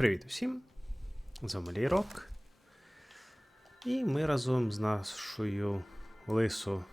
Привіт усім! З вами Лірок. І ми разом з нашою лисо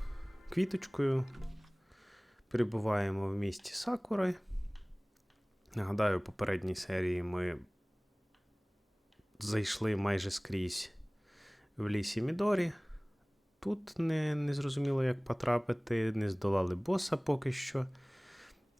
квіточкою перебуваємо в місті Сакури. Нагадаю, в попередній серії ми зайшли майже скрізь в лісі Мідорі. Тут не, не зрозуміло, як потрапити, не здолали боса поки що.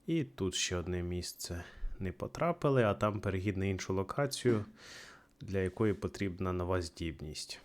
І тут ще одне місце не потрапили, а там перехід на іншу локацію, для якої потрібна нова здібність.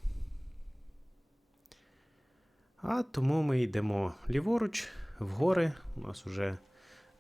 А тому ми йдемо ліворуч, в гори. У нас вже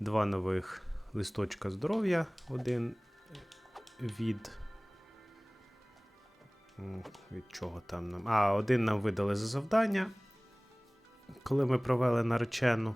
два нових листочка здоров'я. Один від. Від чого там нам? А, один нам видали за завдання, коли ми провели наречену.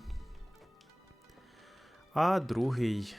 А другий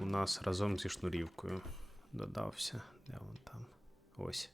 у нас разом зі шнурівкою додався. Де він там? Ось.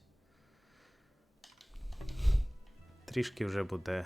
Трішки вже буде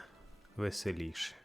веселіше.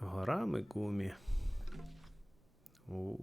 Гора Мегумі. О.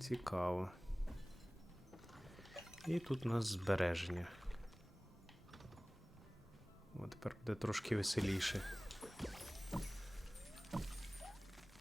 Цікаво. І тут у нас збереження. О, тепер буде трошки веселіше.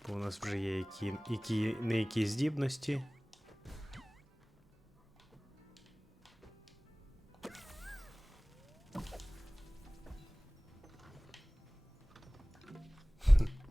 У нас вже є які, які, не які здібності.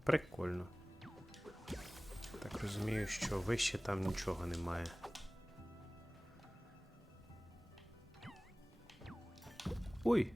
Прикольно. Так розумію, що вище там нічого немає. Ой!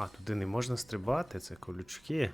А, туди не можна стрибати, це колючки.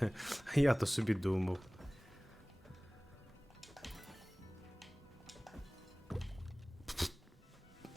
Я то собі думав.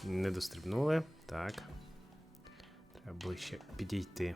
Не дострибнули. Так. Треба ближче підійти.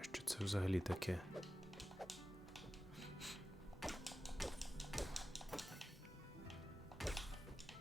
А що це взагалі таке?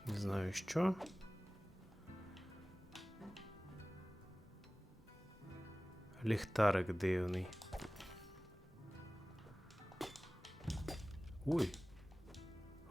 Не знаю що. Ліхтарик дивний. Ой.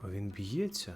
А він б'ється?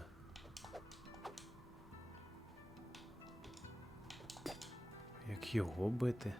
Як його бити?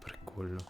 Прикольно.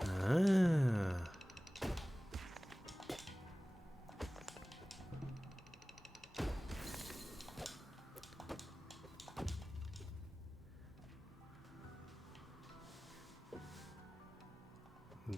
А-а-а.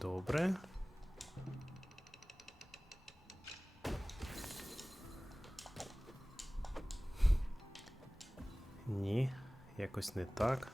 Добре. Ні, якось не так.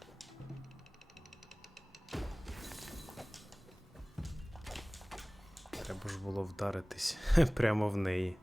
Треба ж було вдаритись прямо в неї.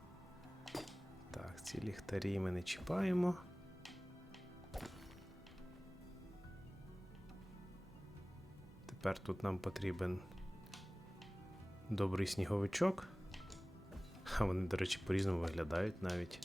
Так, ці ліхтарі ми не чіпаємо. Тепер тут нам потрібен добрий сніговичок. А вони, до речі, по-різному виглядають навіть.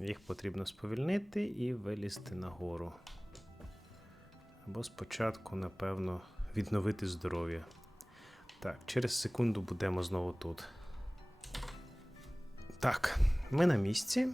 Їх потрібно сповільнити і вилізти нагору. Або спочатку, напевно, відновити здоров'я. Так, через секунду будемо знову тут. Так, ми на місці.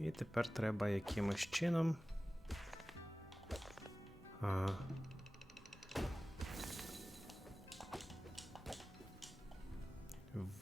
І тепер треба якимось чином. Ага.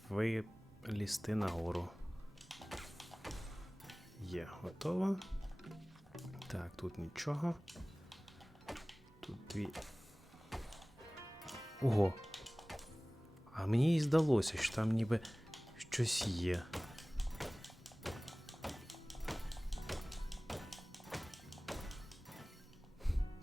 Вилізти нагору. Є, готово. Так, тут нічого. Тут дві Ого. А мені і здалося, що там ніби щось є.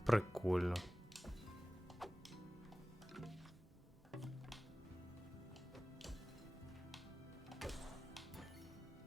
Прикольно.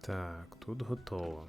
Так, тут готово.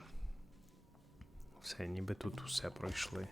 Все, ніби тут усе пройшли.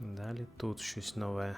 Далі тут щось нове.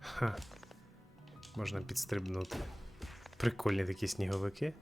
Ха. Можна підстрибнути. Прикольні такі сніговики.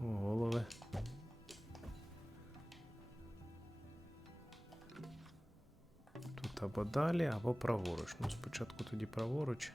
О, голови. Тут або далі, або праворуч. Ну, спочатку тоді праворуч.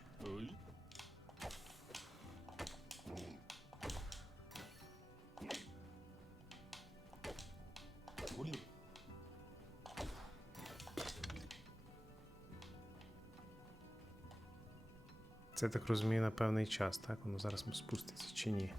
Це так розумію на певний час, так? Воно зараз спуститься чи ні?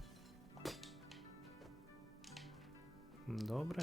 Добре.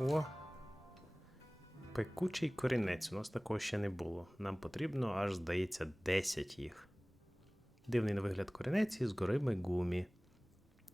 О. Пекучий корінець. У нас такого ще не було. Нам потрібно аж, здається, 10 їх. Дивний на вигляд корінець із гори Мегумі.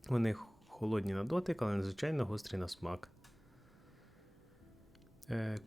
Вони холодні на дотик, але надзвичайно гострі на смак. Е,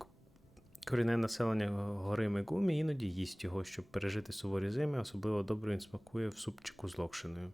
корінне населення гори Мегумі іноді їсть його, щоб пережити суворі зими, особливо добре він смакує в супчику з локшиною.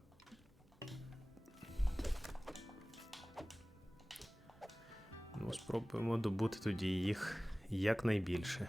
Ну, спробуємо добути тоді їх якнайбільше.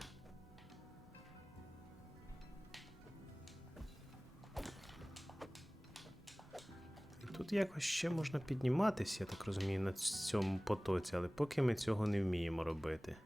Тут якось ще можна підніматися, я так розумію, на цьому потоці, але поки ми цього не вміємо робити.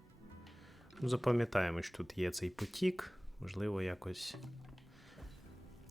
Ну, запам'ятаємо, що тут є цей потік. Можливо, якось.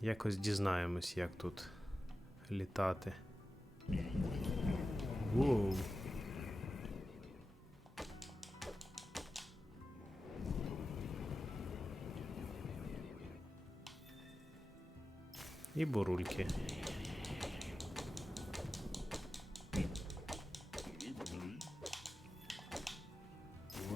Якось дізнаємось, як тут літати. Воу. І бурульки.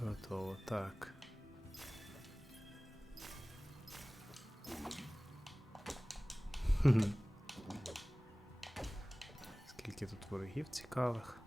Готово, так. Скільки тут ворогів цікавих.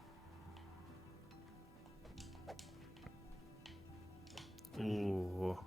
Ого.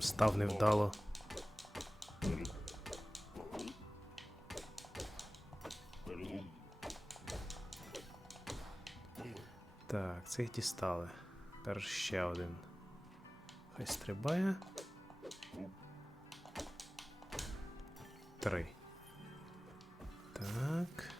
Став невдало. Так, цих дістали. Тепер ще один. Хай стрибає. Три. Так.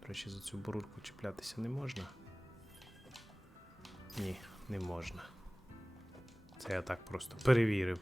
До речі, за цю бурульку чіплятися не можна. Ні, не можна. Це я так просто перевірив.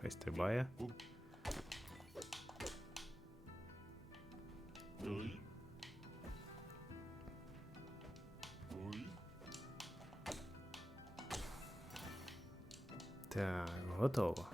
Хай стрибає. Так, готово.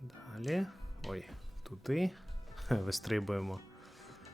Далі. Ой, туди. Вистрибуємо.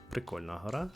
Прикольна гора,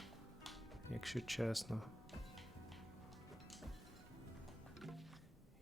якщо чесно.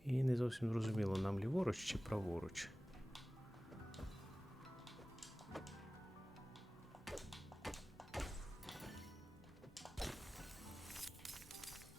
І не зовсім зрозуміло, нам ліворуч чи праворуч.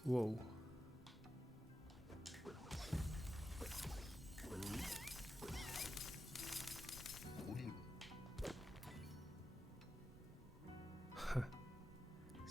Воу.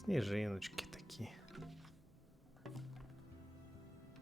Сніжиночки такі.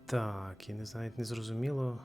Так, і не знаю, не зрозуміло.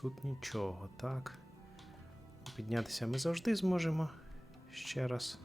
Тут нічого, так. Піднятися ми завжди зможемо. Ще раз.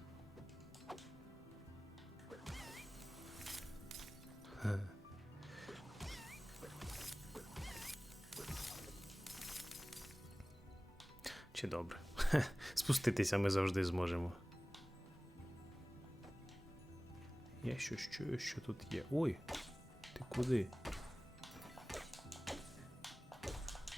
Чи добре? Спуститися ми завжди зможемо. Я щось чую, що тут є. Ой! Ти куди?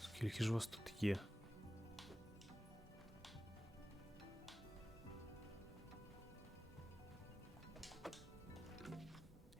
Скільки ж вас тут є?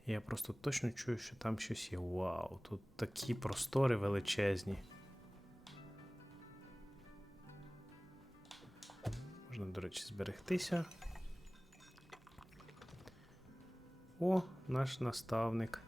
Я просто точно чую, що там щось є. Вау, тут такі простори величезні. Речі, зберегтися. О, наш наставник.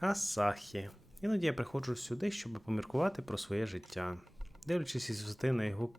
Асахі. Іноді я приходжу сюди, щоб поміркувати про своє життя. Дивлячись із висоти на його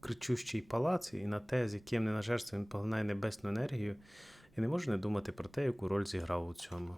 кричущий палац і на те, з яким ненажерством він поглинає небесну енергію, я не можу не думати про те, яку роль зіграв у цьому.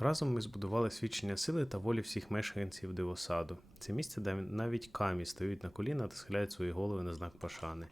Разом ми збудували свідчення сили та волі всіх мешканців дивосаду. Це місце, де навіть камі стають на коліна та схиляють свої голови на знак пошани.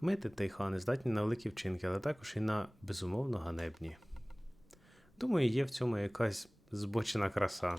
Ми, тейхани, здатні на великі вчинки, але також і на безумовно ганебні. Думаю, є в цьому якась збочена краса.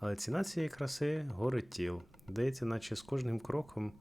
Але ціна цієї краси гори тіл. Здається, наче з кожним кроком,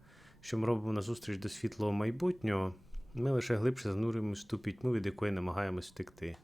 що ми робимо назустріч до світлого майбутнього, ми лише глибше занурюємось ту пітьму, від якої намагаємось втекти.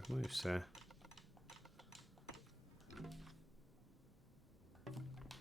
Так, ну і все.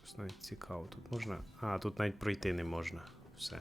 Ось навіть цікаво. Тут можна. А, тут навіть пройти не можна. Все.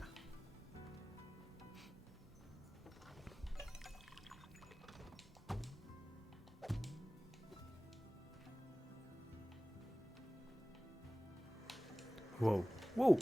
Воу. Воу.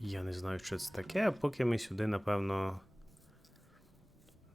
Я не знаю, що це таке, поки ми сюди, напевно,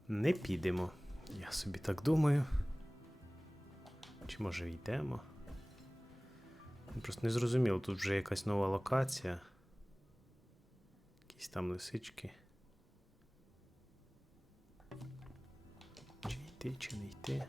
не підемо. Я собі так думаю. Чи може йдемо? Просто не зрозуміло, тут вже якась нова локація. Якісь там лисички. Чи йти, чи не йти?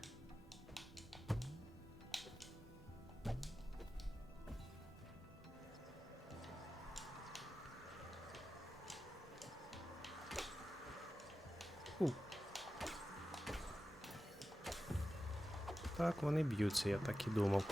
Так, вони б'ються, я так і думав.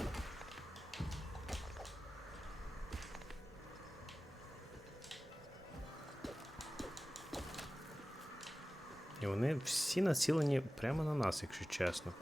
І вони всі націлені прямо на нас, якщо чесно.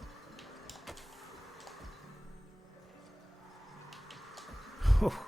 Ох.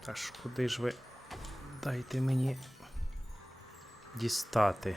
Та ж куди ж ви дайте мені дістати?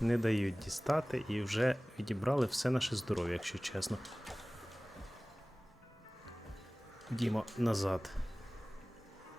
Не дають дістати і вже відібрали все наше здоров'я, якщо чесно. Дімо назад.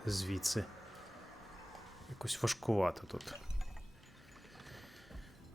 Звідси. Якось важкувато тут.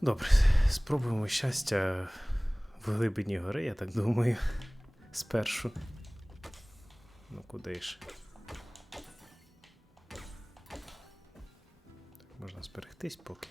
Добре, спробуємо щастя в глибині гори, я так думаю. Спершу. Ну куди ж? Так, можна зберегтись поки.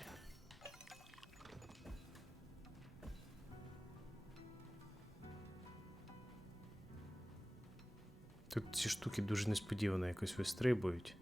Тут ці штуки дуже несподівано якось вистрибують.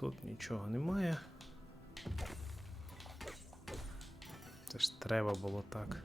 Тут нічого немає. Це ж треба було так.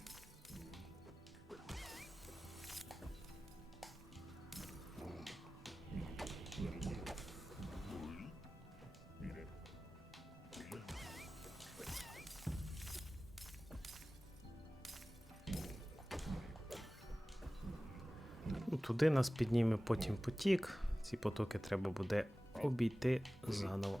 Туди нас підніме потім потік. Ці потоки треба буде обійти заново.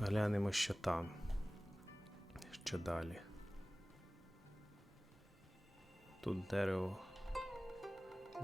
Глянемо, що там. що далі. Тут дерево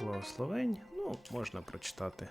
благословень. Ну, можна прочитати.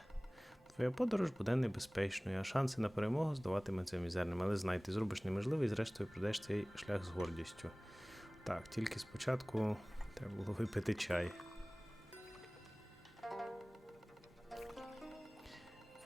Твоя подорож буде небезпечною, а шанси на перемогу здаватимуться мізерними. Але знайти, зробиш неможливе і зрештою пройдеш цей шлях з гордістю. Так, тільки спочатку треба було випити чай.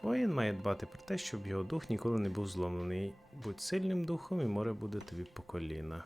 Воїн має дбати про те, щоб його дух ніколи не був зломлений. Будь сильним духом, і море буде тобі по коліна.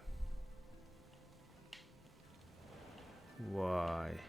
Вай.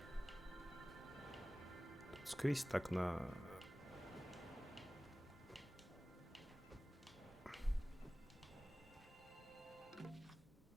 Тут скрізь так на.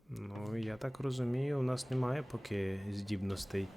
Ну, я так розумію, у нас немає поки здібностей,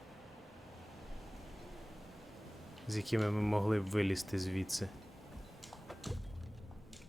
з якими ми могли б вилізти звідси.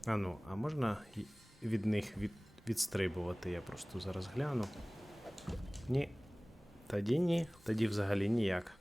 А ну, а можна від них від, відстрибувати? Я просто зараз гляну. Ні. Тоді ні, тоді взагалі ніяк.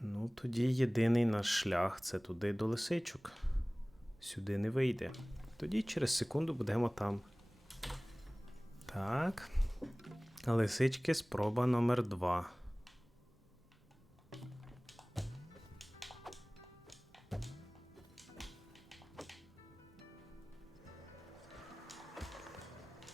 Ну, тоді єдиний наш шлях це туди до лисичок. Сюди не вийде. Тоді через секунду будемо там. Так. Лисички, спроба номер 2.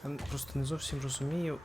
Я просто не зовсім розумію.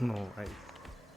Ну, а й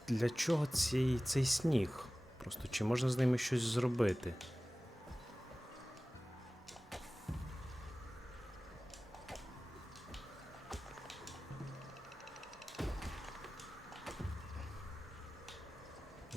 для чого цей, цей сніг? Просто чи можна з ними щось зробити?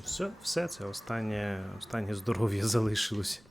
Все, все це останнє, останнє здоров'я залишилось.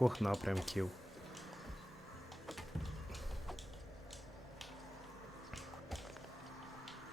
Кількох напрямків.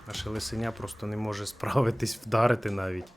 Наша лисеня просто не може справитись, вдарити навіть.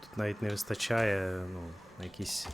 Тут навіть не вистачає, ну, на якісь.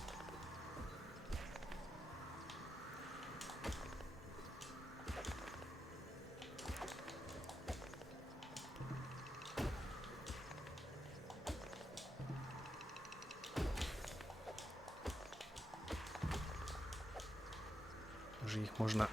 Може їх можна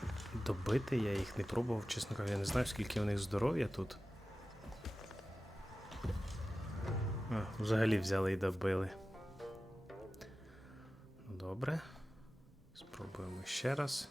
добити, я їх не пробував, чесно кажучи, я не знаю, скільки у них здоров'я тут. А, взагалі взяли і добили. Добре. Спробуємо ще раз.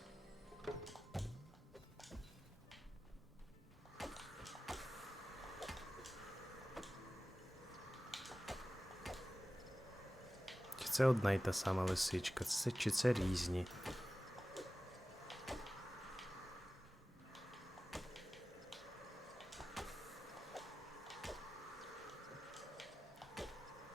Чи це одна й та сама лисичка? Це, чи це різні?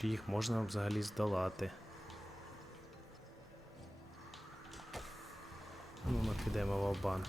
Чи їх можна взагалі здолати? Ну, ми підемо в банк.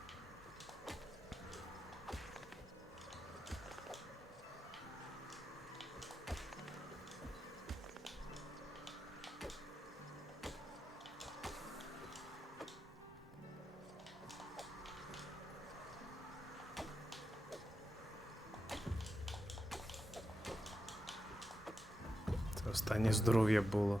Останнє здоров'я було.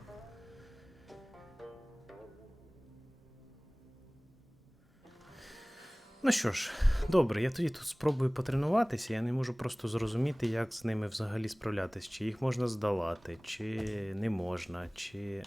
Ну що ж, добре, я тоді тут спробую потренуватися. Я не можу просто зрозуміти, як з ними взагалі справлятись. Чи їх можна здолати, чи не можна, чи.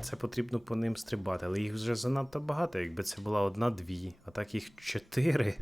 Це потрібно по ним стрибати, але їх вже занадто багато, якби це була одна-дві, а так їх чотири.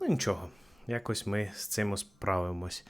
Ну нічого, якось ми з цим справимось.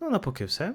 Ну, а на поки все.